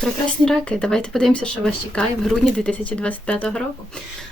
Прекрасні раки, давайте подивимося, що вас чекає в грудні 2025 року.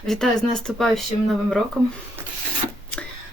Вітаю з наступаючим новим роком.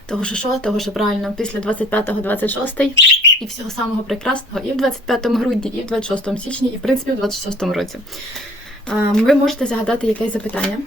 Того, що що, того, що правильно, після 25-го, 26 і всього самого прекрасного і в 25 грудні, і в 26 січні, і в принципі в 26 році. Ви можете загадати якесь запитання.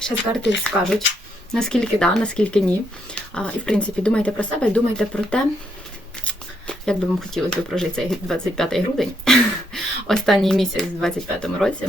Ще карти скажуть, наскільки да, наскільки ні. І в принципі, думайте про себе, думайте про те, як би вам хотілося прожити цей 25 грудень, останній місяць в 25-му році.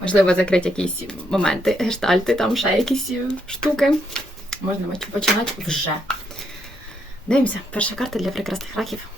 Можливо, закрити якісь моменти, гештальти, там ще якісь е, штуки. Можна починати вже. Дивимося, перша карта для прекрасних раків.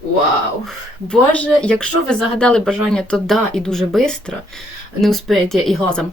Вау! Боже, якщо ви загадали бажання, то да, і дуже швидко. Не успієте і глазом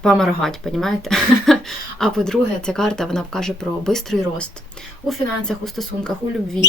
поморгати, понімаєте? А по-друге, ця карта вона каже про бистрий рост у фінансах, у стосунках, у любві,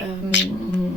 у ем,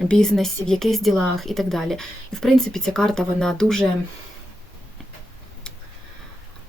бізнесі, в якихось ділах і так далі. І в принципі, ця карта вона дуже.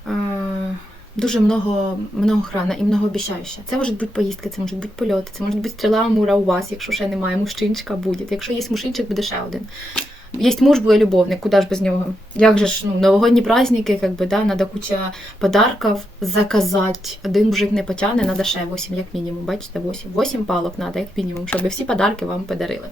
Е, Дуже много, многогранна і многообіцяюча. Це можуть бути поїздки, це можуть бути польоти, це може бути стріла Амура у вас, якщо ще немає мужчинчика, буде. Якщо є мужчинчик, буде ще один. Є муж, буде любовник, куди ж без нього? Як же ж ну, новогодні праздники, как бы, да, надо куча подарків заказати. Один мужик не потягне, надо ще 8, як мінімум. Бачите, 8. 8 палок надо, як мінімум, щоб всі подарки вам подарили.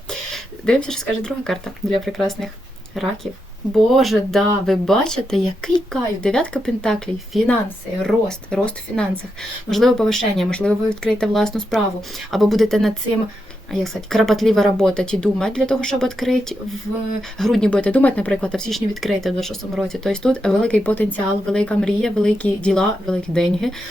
Дивимося, що скаже друга карта для прекрасних раків. Боже, да, ви бачите, який кайф, дев'ятка пентаклів, фінанси, рост, рост в фінансах, можливо, повишення, можливо, ви відкриєте власну справу, або будете над цим, як сказати, кропотливо працювати і думати для того, щоб відкрити в грудні будете думати, наприклад, а в січні відкрити в 26 році. Тобто тут великий потенціал, велика мрія, великі діла, великі деньги.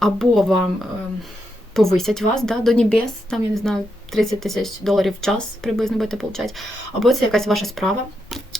Або вам ем, повисять вас да, до небес, там, я не знаю, 30 тисяч доларів в час приблизно будете получати, або це якась ваша справа,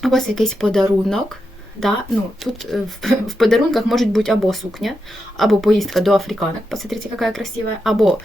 або це якийсь подарунок. Да? Ну, тут е, в, в подарунках можуть бути або сукня, або поїздка до африканок, посмотрите, яка красива, або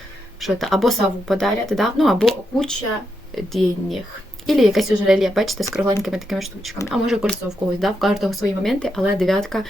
що це, або саву подарять, да? ну, або куча денег. Ілі якесь ожерелье, бачите, з кругленькими такими штучками, а може кольцо в когось, да? в кожного свої моменти, але дев'ятка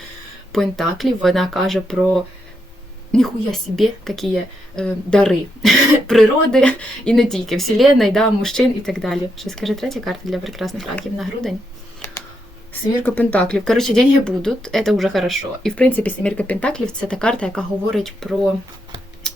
пентаклів, вона каже про ніхуя собі, які е, дари природи і не тільки вселенной, да, мужчин і так далі. Що скаже третя карта для прекрасних раків на грудень? Семірка Пентаклів. Коротше, деньги будуть, це вже хорошо. І в принципі, Семірка Пентаклів це та карта, яка говорить про,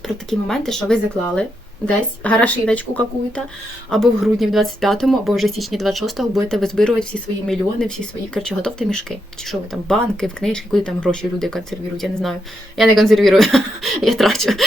про такі моменти, що ви заклали десь гарашиночку какую-то, або в грудні в 25-му, або вже в січні 26-го будете визбирувати всі свої мільйони, всі свої, коротше, готовте мішки. Чи що ви там, банки, в книжки, куди там гроші люди консервують, я не знаю. Я не консервірую, я трачу.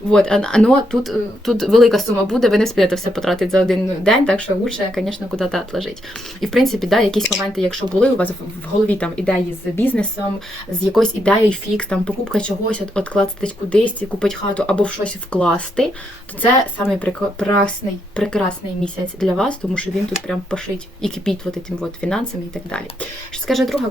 Вот, но тут, е, тут велика сума буде, ви не встигнете все потратити за один день, так що лучше, звісно, куди-то відложити. І в принципі, да, якісь моменти, якщо були у вас в- голові там ідеї з бізнесом, з якоюсь ідеєю фікс, там покупка чогось, от, откласти кудись, купити хату або в щось вкласти, то це саме прекрасний, прекрасний місяць для вас, тому що він тут прям пошить і кипить вот этим вот фінансами і так далі. Що скаже друга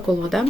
колода?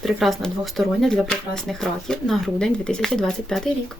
Прекрасна двостороння для прекрасних раків на грудень 2025 рік.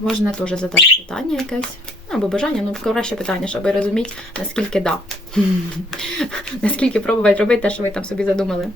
Можна теж задати питання якесь, ну, або бажання, ну краще питання, щоб розуміти, наскільки да. наскільки пробувати робити те, що ви там собі задумали.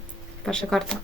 Перша карта.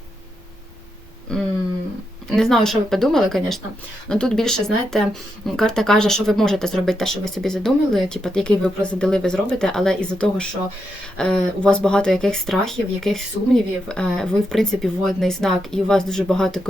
Не знаю, що ви подумали, звісно. але тут більше, знаєте, карта каже, що ви можете зробити те, що ви собі задумали, типу, який ви задали, ви зробите, але із-за того, що е, у вас багато якихось страхів, якихось сумнівів, е, ви, в принципі, водний знак, і у вас дуже багато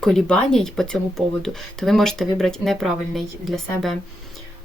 колібаній по цьому поводу, то ви можете вибрати неправильний для себе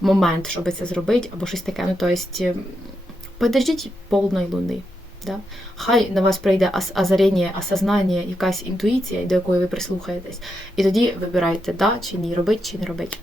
момент, щоб це зробити, або щось таке. Ну, тобто, подождіть повної луни. Да? Хай на вас прийде озарення, осознання, якась інтуїція, до якої ви прислухаєтесь, і тоді вибирайте, да чи ні, робить чи не робить.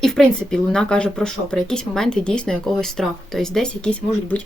І в принципі, луна каже про що? Про якісь моменти дійсно якогось страху. Тобто десь якісь можуть бути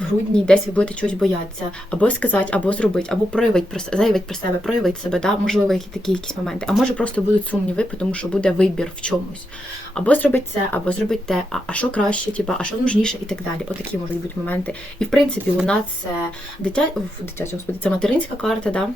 в грудні, десь ви будете чогось боятися, або сказати, або зробити, або проявити про заявити про себе, проявити себе, да? можливо, які такі якісь моменти. А може просто будуть сумніви, тому що буде вибір в чомусь. Або зробити це, або зробити те, а, а що краще, типа, а що нужніше і так далі. Отакі можуть бути моменти. І в принципі, луна це дитя, в, дитяча, господи, це материнська карта, да?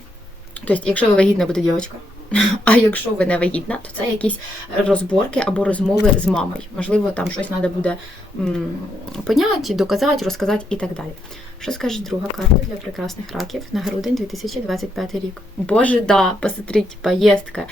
Тобто, якщо ви вагітна, буде дівчинка. А якщо ви не вагітна, то це якісь розборки або розмови з мамою. Можливо, там щось треба буде м, поняти, доказати, розказати і так далі. Що скаже друга карта для прекрасних раків на грудень 2025 рік? Боже, да, посмотрите, поїздка.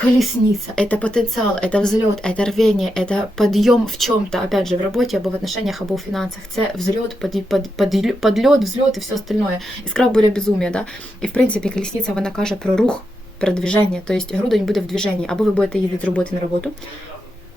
колесница, это потенциал, это взлет, это рвение, это подъем в чем-то, опять же, в работе, або в отношениях, або в финансах. Це взлет, под, под, под, подлет, взлет і все остальное. Іскра буря безумія, да? І в принципі, колесниця вона каже про рух, про движення. Тобто грудень буде в движенні, або ви будете їздити з роботи на роботу,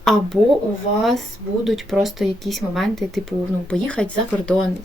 або у вас будуть просто якісь моменти, типу, ну, поїхати за кордон,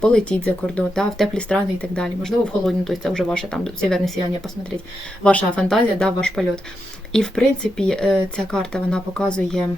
полетіти за кордон, да, в теплі страни і так далі. Можливо, в холодні, тобто це вже ваше там северне сіяння посмотреть, ваша фантазія, да, ваш польот. І в принципі, е, ця карта вона показує.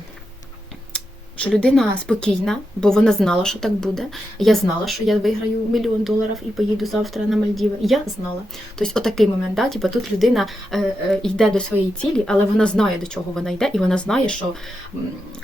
Що людина спокійна, бо вона знала, що так буде. Я знала, що я виграю мільйон доларів і поїду завтра на Мальдіви. Я знала. Тобто, отакий момент, да, типу, тут людина е, е, йде до своєї цілі, але вона знає, до чого вона йде, і вона знає, що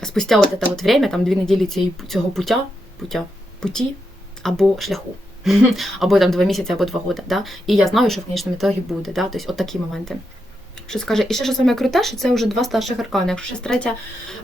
спустя от це от время, там дві неділі цієї, цього путя, путя, путі або шляху. або там два місяці, або два роки. Да? І я знаю, що в кінечному ітогі буде. Да? Тобто, от такі моменти. Що скаже, і ще що саме круте, що це вже два старших аркани. Якщо ще третя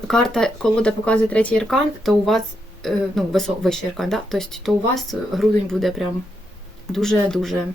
карта колода показує третій аркан, то у вас е, ну, вищий аркан, да? тобто, то у вас грудень буде прям дуже-дуже.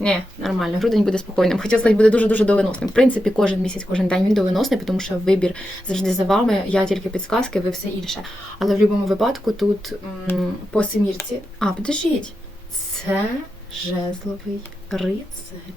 Ні, нормально, грудень буде спокійним. Хотіла сказати, буде дуже-дуже доленосним. В принципі, кожен місяць, кожен день він доленосний, тому що вибір завжди за вами, я тільки підсказки, ви все інше. Але в будь-якому випадку тут м, по семірці. А, подождіть, це жезловий рицарь.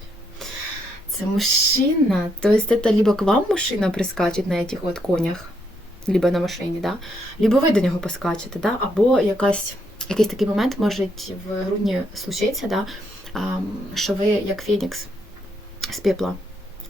Це мужчина. То есть это либо к вам мужчина прискачет на этих от конях, либо на машині, да? либо ви до нього поскачете, да? або якась, якийсь такий момент може в грудні случитися, да? що ви як фенікс з пепла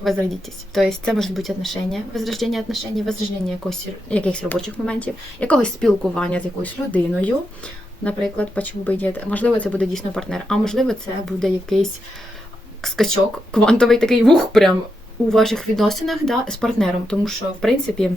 возродитесь. Тобто це можуть бути отношення, возрождення отношень, возрождення якогось, якихось робочих моментів, якогось спілкування з якоюсь людиною, наприклад, почему би ні. Можливо, це буде дійсно партнер, а можливо, це буде якийсь скачок, квантовий такий вух прям у ваших відносинах да, з партнером, тому що, в принципі,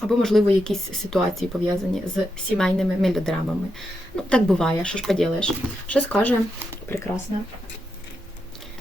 або, можливо, якісь ситуації пов'язані з сімейними мелодрамами. Ну, так буває, що ж поділиш. Що скаже прекрасна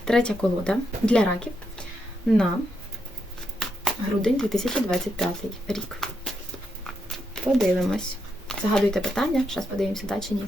третя колода для раків на грудень 2025 рік. Подивимось. Загадуйте питання, зараз подивимося, да чи ні.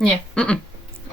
Ні,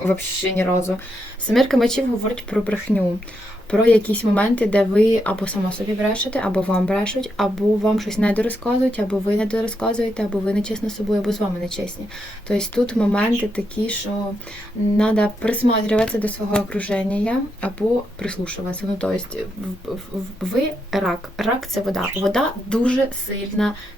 м-м. Ні разу. Семірка мечів говорить про брехню, про якісь моменти, де ви або само собі брешете, або вам брешуть, або вам щось недорозказують, або ви недорозказуєте, або ви нечесні з собою, або з вами нечесні. Тобто тут моменти такі, що треба присматриватися до свого окруження або прислушуватися. Ну, тобто, ви рак. Рак це вода. Вода дуже сильна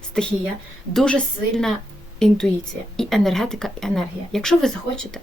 стихія, дуже сильна інтуїція, і енергетика, і енергія. Якщо ви захочете,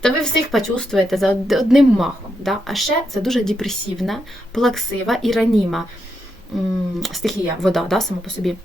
то ви всіх почувствуєте за одним махом. Да? А ще це дуже депресивна, плаксива і раніма стихія, вода, да, сама по собі.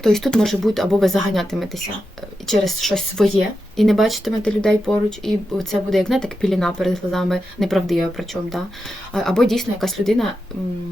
Тобто тут може бути або ви заганятиметеся е, через щось своє і не бачитимете людей поруч, і це буде як знаєте, як піліна перед глазами, неправдива причому, да? Або дійсно якась людина,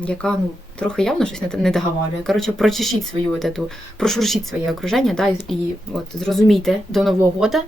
яка ну, трохи явно щось не, не договарює. Коротше, прочешіть свою от ету, прошуршіть своє окруження, да, і, от зрозумійте до Нового года,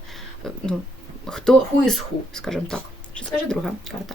е, ну, хто who is who, скажімо так. Що скаже друга карта?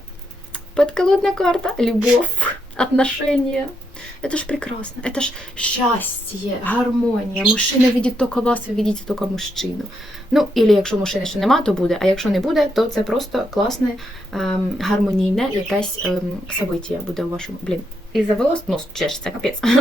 Подколодная карта, любовь, отношения. Это ж прекрасно, это ж счастье, гармонія. Мужчина видить тільки вас, ви видите тільки мужчину. Ну, або якщо мужчини ще нема, то буде. А якщо не буде, то це просто класне, ем, гармонійне якесь ем, событие буде у вашому. Блін. І завелось, ну, чешеться, капець.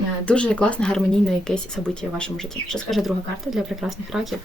Е, Дуже класне, гармонійне якесь событие в вашому житті. Що скаже друга карта для прекрасних раків?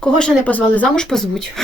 Кого ще не позвали замуж, позвуть.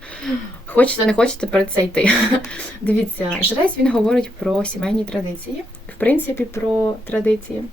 Хочете, не хочете перед це йти. Дивіться, жрець він говорить про сімейні традиції, в принципі, про традиції.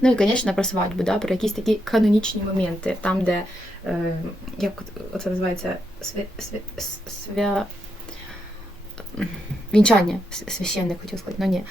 Ну і, звісно, про свадьбу, да, про якісь такі канонічні моменти, там, де, е, як це називається, свя, свя, свя, вінчання, с- священник хотів сказати, ну ні,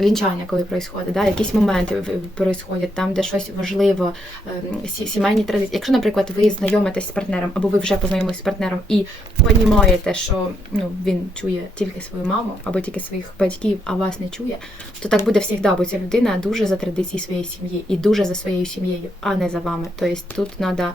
вінчання, коли відбувається, да, якісь моменти відбуваються, там, де щось важливо, ем, сімейні традиції. Якщо, наприклад, ви знайомитесь з партнером, або ви вже познайомились з партнером і розумієте, що ну, він чує тільки свою маму, або тільки своїх батьків, а вас не чує, то так буде завжди, бо ця людина дуже за традиції своєї сім'ї і дуже за своєю сім'єю, а не за вами. Тобто тут треба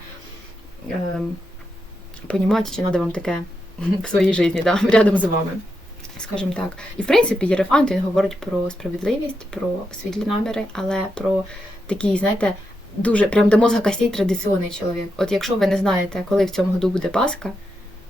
ем, понімати, чи треба вам таке в своїй житті, да, рядом з вами. Скажімо так. І в принципі, Єрефант він говорить про справедливість, про світлі наміри, але про такий, знаєте, дуже прям до мозга костей традиційний чоловік. От якщо ви не знаєте, коли в цьому году буде Пасха,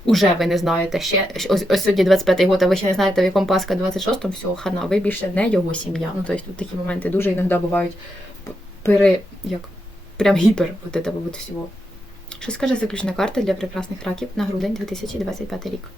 уже ви не знаєте ще. Ось, ось сьогодні 25-й год, а ви ще не знаєте, в якому Пасха 26-му, все, хана, ви більше не його сім'я. Ну, тобто тут такі моменти дуже іноді бувають пере, як, прям гіпер вот этого вот всього. Що скаже заключна карта для прекрасних раків на грудень 2025 рік?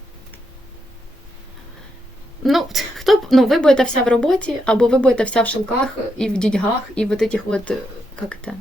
Ну, хто б, ну, ви будете вся в роботі, або ви будете вся в шелках і в деньгах, і вот этих вот, е, как это,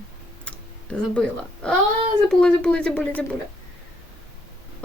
забыла. А, забыла, забыла, забыла, забыла.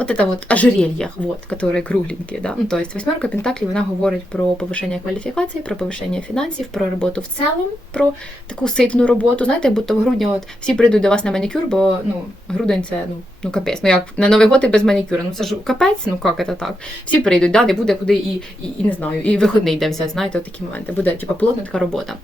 Вот это вот ожерельях, вот, которые кругленькие, да. Ну, то есть восьмерка Пентаклів, вона говорить про повишення кваліфікації, про повишення фінансів, про роботу в цілому, про таку ситну роботу. Знаєте, будто в грудні от всі прийдуть до вас на манікюр, бо ну, грудень це ну, ну капець. Ну як на Новий год і без манікюра. Ну це ж капець, ну як це так? Всі прийдуть, да, не буде куди і, і, і не знаю, і виходний де взяти, знаєте, от такі моменти. Буде типа плотна така робота.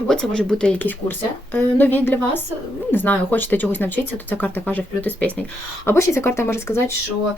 Або це може бути якісь курси е, нові для вас. Ну, Не знаю, хочете чогось навчитися, то ця карта каже вперед із пісні. Або ще ця карта може сказати, що.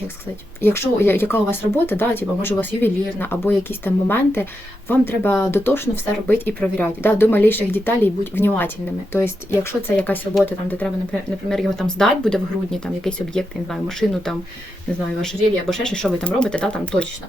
Як сказати, якщо яка у вас робота, да, типу, може у вас ювелірна або якісь там моменти, вам треба дотошно все робити і провіряти, да, до малейших деталей бути внимательними. Тобто, якщо це якась робота, там, де треба, напри- наприклад, його там здати буде в грудні, там якийсь об'єкт, не знаю, машину, там, не знаю, ожерелье або ще щось, що ви там робите, да, там точно,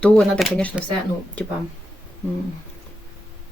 то треба, звісно, все, ну, типа.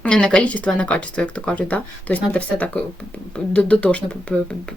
Не на количество, а на качество, як то кажуть, да? Тобто треба все так е, дотошно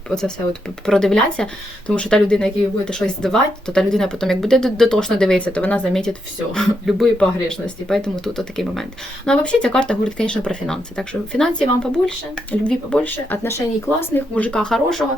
оце все от продивлятися, тому що та людина, якій ви будете щось здавати, то та людина потім, як буде дотошно дивитися, то вона замітить все, любые погрешності, поэтому тут такий момент. Ну а взагалі ця карта говорить, звісно, про фінанси. Так що фінансів вам побольше, любві побольше, отношений класних, мужика хорошого,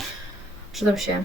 що там ще?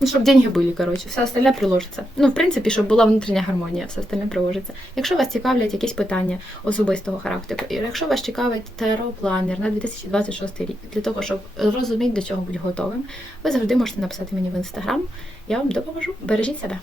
Ну, щоб деньги були, коротше, все остальне приложиться. Ну, в принципі, щоб була внутрішня гармонія, все остальне приложиться. Якщо вас цікавлять якісь питання особистого характеру, і якщо вас цікавить теропланер на 2026 рік, для того, щоб розуміти, до чого бути готовим, ви завжди можете написати мені в інстаграм. Я вам допоможу. Бережіть себе.